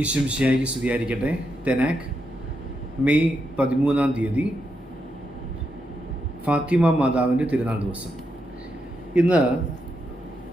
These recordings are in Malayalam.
ഈശ്വംശിയായി സ്തുതിയായിരിക്കട്ടെ. തെനാക് മെയ് പതിമൂന്നാം തീയതി ഫാത്തിമ മാതാവിന്റെ തിരുനാൾ ദിവസം. ഇന്ന്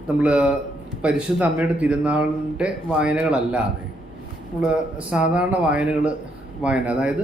നമ്മൾ പരിശുദ്ധ അമ്മയുടെ തിരുനാളിന്റെ വായനകളല്ലാതെ നമ്മൾ സാധാരണ വായനകൾ വായന അതായത്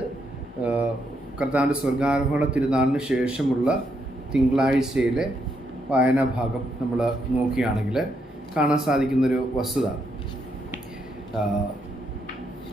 കർത്താവിന്റെ സ്വർഗാരോഹണ തിരുനാളിന് ശേഷമുള്ള തിങ്കളാഴ്ചയിലെ വായനാ ഭാഗം നമ്മൾ നോക്കുകയാണെങ്കിൽ കാണാൻ സാധിക്കുന്നൊരു വസ്തുത.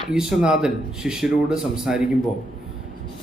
ഈശ്വനാഥൻ ശിഷ്യരോട് സംസാരിക്കുമ്പോൾ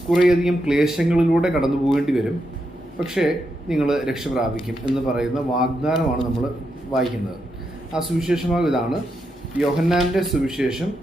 കുറേയധികം ക്ലേശങ്ങളിലൂടെ കടന്നു പോകേണ്ടി വരും. പക്ഷേ നിങ്ങൾ രക്ഷ പ്രാപിക്കും എന്ന് പറയുന്ന വാഗ്ദാനമാണ് നമ്മൾ വായിക്കുന്നത്. ആ സുവിശേഷമാകും ഇതാണ്. യോഹന്നാന്റെ സുവിശേഷം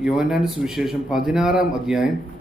യോഹന്നാന്റെ സുവിശേഷം പതിനാറാം അധ്യായം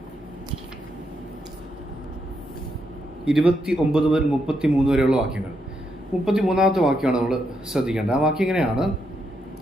ഇരുപത്തി ഒമ്പത് മുതൽ മുപ്പത്തി മൂന്ന് വരെയുള്ള വാക്യങ്ങൾ. മുപ്പത്തി മൂന്നാമത്തെ വാക്യമാണ് നമ്മൾ ശ്രദ്ധിക്കേണ്ടത്. ആ വാക്യം ഇങ്ങനെയാണ്.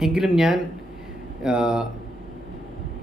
എങ്കിലും ഞാൻ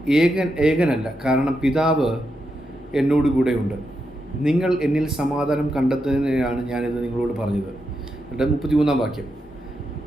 ഏകൻ ഏകനല്ല കാരണം പിതാവ് എന്നോട് കൂടെയുണ്ട്. നിങ്ങൾ എന്നിൽ സമാധാനം കണ്ടെത്തുന്നതിനാണ് ഞാനിത് നിങ്ങളോട് പറഞ്ഞത്. എന്നിട്ട് മുപ്പത്തിമൂന്നാം വാക്യം.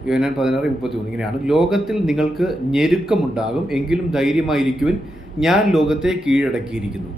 യോനാൻ പതിനാറ് മുപ്പത്തി മൂന്ന് ഇങ്ങനെയാണ്. ലോകത്തിൽ നിങ്ങൾക്ക് ഞെരുക്കമുണ്ടാകും. എങ്കിലും ധൈര്യമായിരിക്കുവിൻ. ഞാൻ ലോകത്തെ കീഴടക്കിയിരിക്കുന്നു.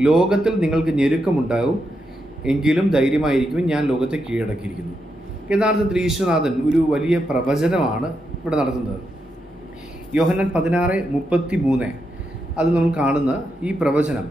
ലോകത്തിൽ നിങ്ങൾക്ക് ഞെരുക്കമുണ്ടാകും. എങ്കിലും ധൈര്യമായിരിക്കുവിൻ. ഞാൻ ലോകത്തെ കീഴടക്കിയിരിക്കുന്നു. യഥാർത്ഥത്തിൽ ഈശ്വനാഥൻ ഒരു വലിയ പ്രവചനമാണ് ഇവിടെ നടത്തുന്നത്. യോഹന്നാൻ പതിനാറ് മുപ്പത്തി മൂന്ന് അത് നമ്മൾ കാണുന്ന ഈ പ്രവചനം.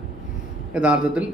യഥാർത്ഥത്തിൽ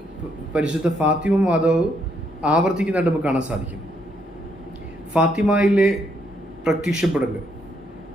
പരിശുദ്ധ ഫാത്തിമ മാതാവ് ആവർത്തിക്കുന്നതായിട്ട് നമുക്ക് കാണാൻ സാധിക്കും. ഫാത്തിമയിലെ പ്രത്യക്ഷപ്പെടൽ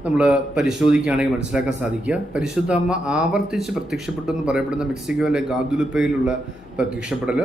നമ്മൾ പരിശോധിക്കുകയാണെങ്കിൽ മനസ്സിലാക്കാൻ സാധിക്കുക. പരിശുദ്ധ അമ്മ ആവർത്തിച്ച് പ്രത്യക്ഷപ്പെട്ടു എന്ന് പറയപ്പെടുന്ന മെക്സിക്കോയിലെ ഗാദുലുപ്പയിലുള്ള പ്രത്യക്ഷപ്പെടൽ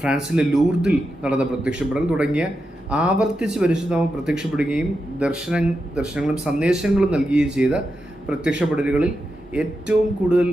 ഫ്രാൻസിലെ ലൂർദിൽ നടന്ന പ്രത്യക്ഷപ്പെടൽ തുടങ്ങിയ ആവർത്തിച്ച് പരിശുദ്ധമ പ്രത്യക്ഷപ്പെടുകയും ദർശന ദർശനങ്ങളും സന്ദേശങ്ങളും നൽകുകയും ചെയ്ത പ്രത്യക്ഷപ്പെടലുകളിൽ ഏറ്റവും കൂടുതൽ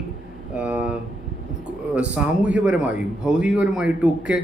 സാമൂഹ്യപരമായും ഭൗതികപരമായിട്ടും ഒക്കെ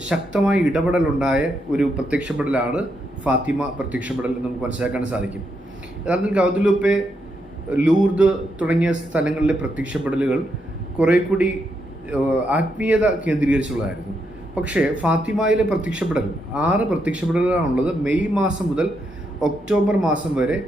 ശക്തമായ ഇടപെടലുണ്ടായ ഒരു പ്രത്യക്ഷപ്പെടലാണ് ഫാത്തിമ പ്രത്യക്ഷപ്പെടൽ എന്ന് നമുക്ക് മനസ്സിലാക്കാൻ സാധിക്കും. യഥാർത്ഥത്തിൽ ഗൗദലുപ്പെ ലൂർദ് തുടങ്ങിയ സ്ഥലങ്ങളിലെ പ്രത്യക്ഷപ്പെടലുകൾ കുറേ കൂടി ആത്മീയത കേന്ദ്രീകരിച്ചുള്ളതായിരുന്നു. പക്ഷേ ഫാത്തിമയിലെ പ്രത്യക്ഷപ്പെടൽ ആറ് പ്രത്യക്ഷപ്പെടലാണുള്ളത് മെയ് മാസം മുതൽ ഒക്ടോബർ മാസം വരെ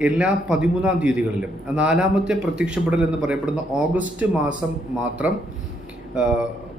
എല്ലാ പതിമൂന്നാം തീയതികളിലും. നാലാമത്തെ പ്രത്യക്ഷപ്പെടൽ എന്ന് പറയപ്പെടുന്ന ഓഗസ്റ്റ് മാസം മാത്രം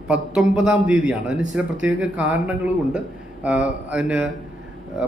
പത്തൊമ്പതാം തീയതിയാണ്. അതിന് ചില പ്രത്യേക കാരണങ്ങളുമുണ്ട് കൊണ്ട് അതിന്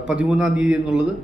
പതിമൂന്നാം തീയതി എന്നുള്ളത്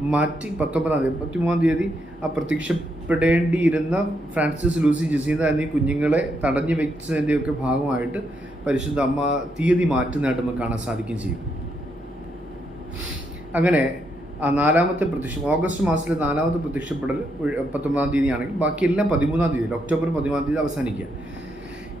മാറ്റി പത്തൊമ്പതാം തീയതി. പത്തിമൂന്നാം തീയതി ആ പ്രത്യക്ഷപ്പെടേണ്ടിയിരുന്ന ഫ്രാൻസിസ് ലൂസി ജസീന്ത എന്നീ കുഞ്ഞുങ്ങളെ തടഞ്ഞു വെച്ചതിന്റെയൊക്കെ ഭാഗമായിട്ട് പരിശുദ്ധ അമ്മ തീയതി മാറ്റുന്നതായിട്ട് നമുക്ക് കാണാൻ സാധിക്കുകയും ചെയ്യും. അങ്ങനെ ആ നാലാമത്തെ പ്രത്യക്ഷ ഓഗസ്റ്റ് മാസത്തിലെ നാലാമത്തെ പ്രത്യക്ഷപ്പെടൽ പത്തൊമ്പതാം തീയതി ആണെങ്കിൽ ബാക്കിയെല്ലാം പതിമൂന്നാം തീയതി ഒക്ടോബർ പതിമൂന്നാം തീയതി അവസാനിക്കുക.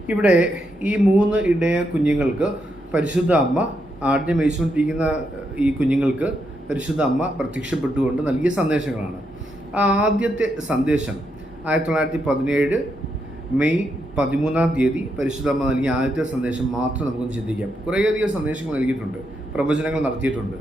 ഇവിടെ ഈ മൂന്ന് ഇടയ കുഞ്ഞുങ്ങൾക്ക് പരിശുദ്ധ അമ്മ ആദ്യം മേച്ചുകൊണ്ടിരിക്കുന്ന ഈ കുഞ്ഞുങ്ങൾക്ക് പരിശുദ്ധ അമ്മ പ്രത്യക്ഷപ്പെട്ടുകൊണ്ട് നൽകിയ സന്ദേശങ്ങളാണ്. ആദ്യത്തെ സന്ദേശം ആയിരത്തി തൊള്ളായിരത്തി പതിനേഴ് മെയ് പതിമൂന്നാം തീയതി പരിശുദ്ധ അമ്മ നൽകിയ ആദ്യത്തെ സന്ദേശം മാത്രം നമുക്കൊന്ന് ചിന്തിക്കാം. കുറേയധികം സന്ദേശങ്ങൾ നൽകിയിട്ടുണ്ട് പ്രവചനങ്ങൾ നടത്തിയിട്ടുണ്ട്.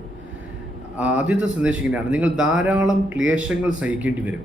ആദ്യത്തെ സന്ദേശം ഇങ്ങനെയാണ്. നിങ്ങൾ ധാരാളം ക്ലേശങ്ങൾ സഹിക്കേണ്ടി വരും.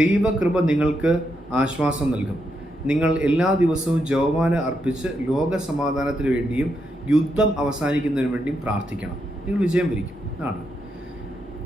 ദൈവകൃപ നിങ്ങൾക്ക് ആശ്വാസം നൽകും. നിങ്ങൾ എല്ലാ ദിവസവും ജവമാന അർപ്പിച്ച് ലോക സമാധാനത്തിന് വേണ്ടിയും യുദ്ധം അവസാനിക്കുന്നതിന് വേണ്ടിയും പ്രാർത്ഥിക്കണം. നിങ്ങൾ വിജയം വരിക്കും. ആണ്.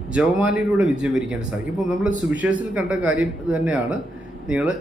ജവമാലയിലൂടെ വിജയം വരിക്കാൻ സാധിക്കും. ഇപ്പോൾ നമ്മൾ സുവിശേഷത്തിൽ കണ്ട കാര്യം തന്നെയാണ്. നിങ്ങൾ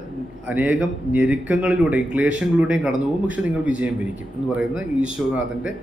അനേകം ഞെരുക്കങ്ങളിലൂടെയും ക്ലേശങ്ങളിലൂടെയും കടന്നു പോകും. പക്ഷെ നിങ്ങൾ വിജയം വരിക്കും എന്ന് പറയുന്ന ഈശ്വരനാഥന്റെ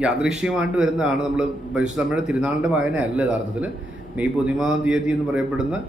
യാദൃശ്യമായിട്ട് വരുന്നതാണ് നമ്മൾ പരിശുദ്ധമ്മയുടെ തിരുനാളിന്റെ വായന അല്ല യഥാർത്ഥത്തിൽ മെയ് പതിമൂന്നാം തീയതി എന്ന് പറയപ്പെടുന്ന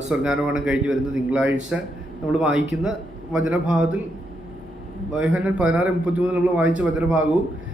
സ്വർഗാരോഹണം കഴിഞ്ഞ് വരുന്ന തിങ്കളാഴ്ച നമ്മൾ വായിക്കുന്ന വചനഭാഗത്തിൽ പതിനാറ് മുപ്പത്തി മൂന്ന് നമ്മൾ വായിച്ച വചനഭാഗവും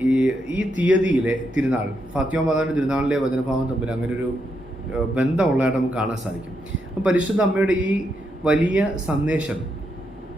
ഈ ഈ തീയതിയിലെ തിരുനാൾ ഫാത്തിമ മാതാവിന്റെ തിരുനാളിലെ വചനഭാഗം തമ്മിൽ അങ്ങനെ ഒരു ബന്ധമുള്ളതായിട്ട് നമുക്ക് കാണാൻ സാധിക്കും. അപ്പം പരിശുദ്ധ അമ്മയുടെ ഈ വലിയ സന്ദേശം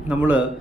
നമ്മൾ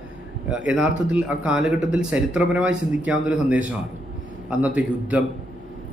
യഥാർത്ഥത്തിൽ ആ കാലഘട്ടത്തിൽ ചരിത്രപരമായി ചിന്തിക്കാവുന്നൊരു സന്ദേശമാണ്. അന്നത്തെ യുദ്ധം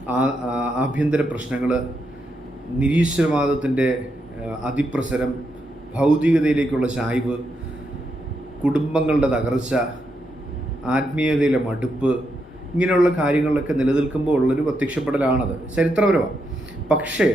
ആ- ആഭ്യന്തര പ്രശ്നങ്ങൾ നിരീശ്വരവാദത്തിന്റെ അതിപ്രസരം ഭൗതികതയിലേക്കുള്ള ചായ്വ് കുടുംബങ്ങളുടെ തകർച്ച ആത്മീയതയിലെ മടുപ്പ് ഇങ്ങനെയുള്ള കാര്യങ്ങളിലൊക്കെ നിലനിൽക്കുമ്പോൾ ഉള്ളൊരു പ്രത്യക്ഷപ്പെടലാണത്. ചരിത്രപരമാണ്. പക്ഷേ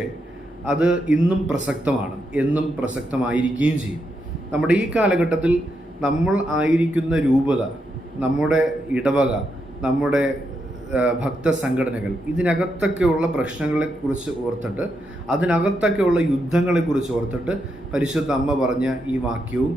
അത് ഇന്നും പ്രസക്തമാണ്. എന്നും പ്രസക്തമായിരിക്കുകയും ചെയ്യും. നമ്മുടെ ഈ കാലഘട്ടത്തിൽ നമ്മൾ ആയിരിക്കുന്ന രൂപത നമ്മുടെ ഇടവക നമ്മുടെ ഭക്ത സംഘടനകൾ ഇതിനകത്തൊക്കെയുള്ള പ്രശ്നങ്ങളെക്കുറിച്ച് ഓർത്തിട്ട് അതിനകത്തൊക്കെയുള്ള യുദ്ധങ്ങളെക്കുറിച്ച് ഓർത്തിട്ട് പരിശുദ്ധ അമ്മ പറഞ്ഞ ഈ വാക്യവും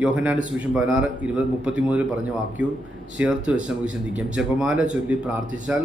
യോഹനാന്റെ സുവിശേഷം പതിനാറ് ഇരുപത് മുപ്പത്തിമൂന്നിൽ പറഞ്ഞ വാക്യവും ചേർത്ത് വെച്ച് നമുക്ക് ചിന്തിക്കാം. ജപമാല ചൊല്ലി പ്രാർത്ഥിച്ചാൽ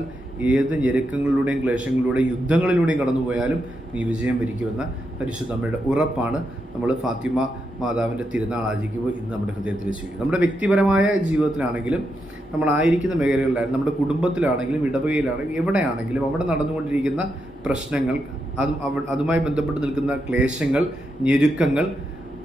ഏത് ഞെരുക്കങ്ങളിലൂടെയും ക്ലേശങ്ങളിലൂടെയും യുദ്ധങ്ങളിലൂടെയും കടന്നുപോയാലും നീ വിജയം വരിക്കുമെന്ന പരിശുദ്ധ അമ്മയുടെ ഉറപ്പാണ് നമ്മൾ ഫാത്തിമ മാതാവിന്റെ തിരുനാൾ ആചരിക്കുമ്പോൾ ഇന്ന് നമ്മുടെ ഹൃദയത്തിൽ ചെയ്യും നമ്മുടെ വ്യക്തിപരമായ ജീവിതത്തിലാണെങ്കിലും നമ്മളായിരിക്കുന്ന മേഖലകളിലായാലും നമ്മുടെ കുടുംബത്തിലാണെങ്കിലും ഇടവകയിലാണെങ്കിലും എവിടെയാണെങ്കിലും അവിടെ നടന്നുകൊണ്ടിരിക്കുന്ന പ്രശ്നങ്ങൾ അതും അതുമായി ബന്ധപ്പെട്ട് നിൽക്കുന്ന ക്ലേശങ്ങൾ ഞെരുക്കങ്ങൾ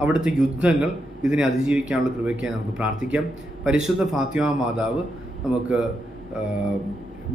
അവിടുത്തെ യുദ്ധങ്ങൾ ഇതിനെ അതിജീവിക്കാനുള്ള കൃപയ്ക്കായി നമുക്ക് പ്രാർത്ഥിക്കാം. പരിശുദ്ധ ഫാത്തിമ മാതാവ് നമുക്ക്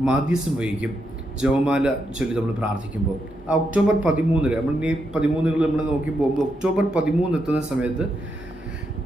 മാധ്യസം വഹിക്കും. ജവമാല ചൊല്ലി നമ്മൾ പ്രാർത്ഥിക്കുമ്പോൾ. ആ ഒക്ടോബർ പതിമൂന്നിൽ നമ്മൾ ഈ പതിമൂന്നുകൾ നമ്മൾ നോക്കി പോകുമ്പോൾ ഒക്ടോബർ പതിമൂന്ന് എത്തുന്ന സമയത്ത്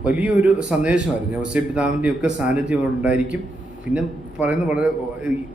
വലിയൊരു സന്ദേശമായിരുന്നു. യോസേഫ് പിതാവിന്റെ ഒക്കെ സാന്നിധ്യം ഉണ്ടായിരിക്കും. പിന്നെ പറയുന്ന വളരെ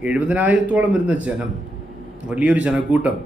എഴുപതിനായിരത്തോളം വരുന്ന ജനം വലിയൊരു ജനക്കൂട്ടം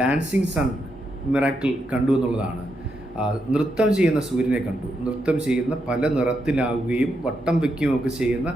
ഡാൻസിങ് സൺ മിറാക്കിൾ കണ്ടു എന്നുള്ളതാണ്. നൃത്തം ചെയ്യുന്ന സൂര്യനെ കണ്ടു. നൃത്തം ചെയ്യുന്ന പല നിറത്തിലാവുകയും വട്ടം വയ്ക്കുകയും ഒക്കെ ചെയ്യുന്ന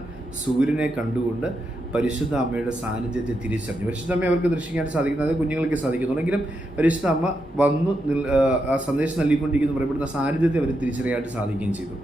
സൂര്യനെ കണ്ടുകൊണ്ട് പരിശുദ്ധ അമ്മയുടെ സാന്നിധ്യത്തെ തിരിച്ചറിഞ്ഞു. പരിശുദ്ധ അമ്മയെ അവർക്ക് ദർശിക്കാൻ സാധിക്കുന്നത് അത് കുഞ്ഞുങ്ങൾക്ക് സാധിക്കുന്നുണ്ടെങ്കിലും പരിശുദ്ധ അമ്മ വന്നു ആ, സന്ദേശം നൽകിക്കൊണ്ടിരിക്കുന്ന പറയപ്പെടുന്ന സാന്നിധ്യത്തെ അവർ തിരിച്ചറിയാനായിട്ട് സാധിക്കുകയും ചെയ്തു.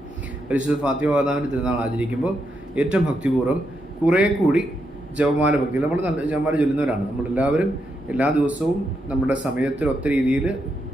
പരിശുദ്ധ ഫാത്തിമ മാതാവിന്റെ തിരുനാൾ ആചരിക്കുമ്പോൾ ഏറ്റവും ഭക്തിപൂർവം കുറേ കൂടി ജപമാല ഭക്തി. നമ്മൾ നല്ല ജപമാല ചൊല്ലുന്നവരാണ്. നമ്മളെല്ലാവരും എല്ലാ ദിവസവും നമ്മുടെ സമയത്തിൽ ഒത്ത രീതിയിൽ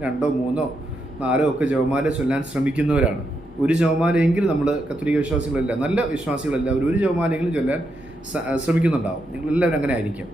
രണ്ടോ മൂന്നോ നാലോ ഒക്കെ ജവമാല ചൊല്ലാൻ ശ്രമിക്കുന്നവരാണ്. ഒരു ജവമാലയെങ്കിലും നമ്മൾ കത്തോലിക്ക വിശ്വാസികളല്ല നല്ല വിശ്വാസികളല്ല അവർ ഒരു ജവമാലയെങ്കിലും ചൊല്ലാൻ ശ്രമിക്കുന്നുണ്ടാവും. നിങ്ങളെല്ലാവരും അങ്ങനെ ആയിരിക്കും.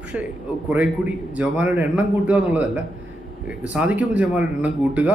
പക്ഷേ കുറേ കൂടി ജവമാലയുടെ എണ്ണം കൂട്ടുക എന്നുള്ളതല്ല സാധിക്കുമ്പോൾ ജവമാലയുടെ എണ്ണം കൂട്ടുക.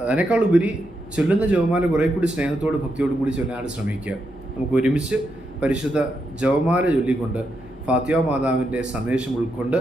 അതിനേക്കാൾ ഉപരി ചൊല്ലുന്ന ജവമാല കുറേ കൂടി സ്നേഹത്തോടും ഭക്തിയോടും കൂടി ചൊല്ലാനാണ് ശ്രമിക്കുക. നമുക്ക് ഒരുമിച്ച് പരിശുദ്ധ ജവമാല ചൊല്ലിക്കൊണ്ട് ഫാത്തിമ മാതാവിന്റെ സന്ദേശം ഉൾക്കൊണ്ട്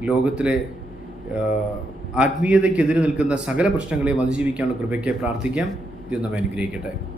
ലോകത്തിലെ ആത്മീയതയ്ക്കെതിരെ നിൽക്കുന്ന സകല പ്രശ്നങ്ങളെയും അതിജീവിക്കാനുള്ള കൃപയ്ക്ക് പ്രാർത്ഥിക്കാം. ഇതൊന്നും അനുഗ്രഹിക്കട്ടെ.